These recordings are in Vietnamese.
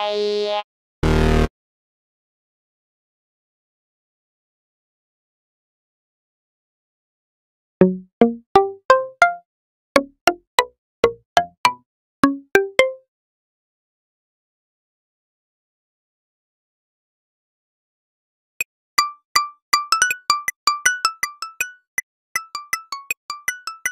Bye.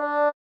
Bye.